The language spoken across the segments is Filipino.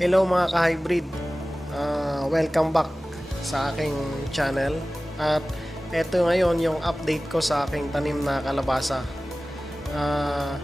Hello mga ka-hybrid. Ah, welcome back sa aking channel. At eto ngayon yung update ko sa aking tanim na kalabasa. Ah,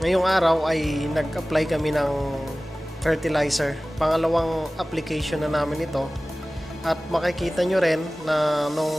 ngayong araw ay nag-apply kami ng fertilizer. Pangalawang application na namin ito. At makikita nyo rin na nung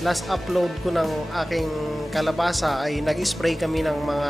last upload ko ng aking kalabasa ay nag-spray kami ng mga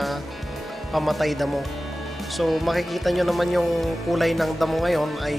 pamatay damo. So makikita nyo naman yung kulay ng damo ngayon ay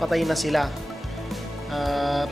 patay na sila. At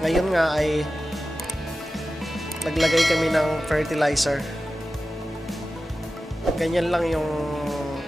ngayon nga ay naglagay kami ng fertilizer. Ganyan lang yung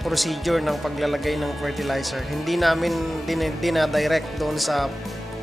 procedure ng paglalagay ng fertilizer. Hindi namin din dinadirect doon sa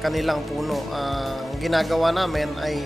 kanilang puno. Ang ginagawa namin ay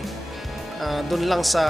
ah, doon lang sa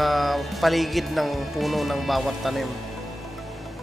paligid ng puno ng bawat tanim.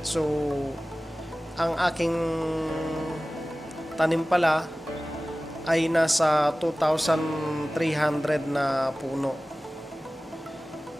So, ang aking tanim pala ay nasa 2,300 na puno.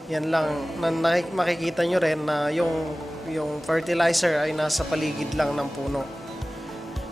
Yan lang. Na, makikita nyo rin na yung, yung fertilizer ay nasa paligid lang ng puno.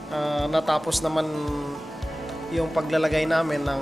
Ah, natapos naman yung paglalagay namin ng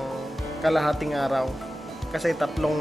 kalahating araw. Kasi tatlong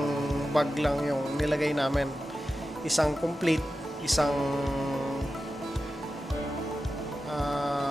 bag lang yung nilagay namin. Isang complete, isang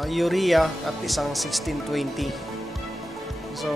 urea at isang 1620. So,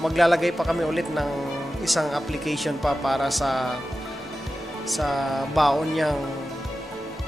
maglalagay pa kami ulit ng isang application pa para sa sa baon niyang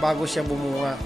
bago siya bumunga.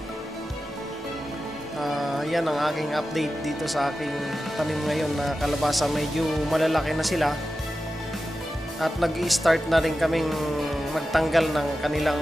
Ah, yan ang aking update dito sa aking tanim ngayon na kalabasa. Medyo malalaki na sila. At nag-start na rin kaming magtanggal ng kanilang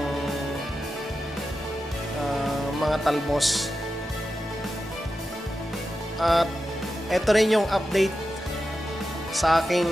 ah, mga talbos. At ito rin yung update sa aking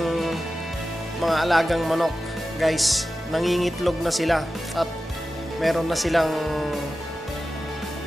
mga alagang manok. Guys, nangingitlog na sila at meron na silang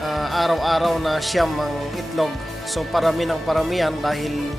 ah, araw-araw na siyam ang itlog. So parami ng paramihan dahil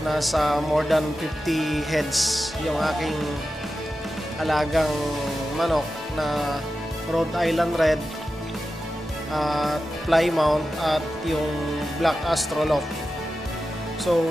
nasa more than 50 heads yung aking alagang manok na Rhode Island Red at Plymouth at yung Black Astrolop. So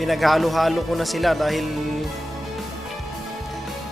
pinaghalo-halo ko na sila dahil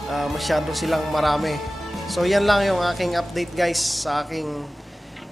ah, masyado silang marami. So yan lang yung aking update guys sa aking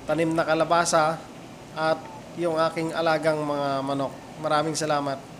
tanim na kalabasa at yung aking alagang mga manok. Maraming salamat.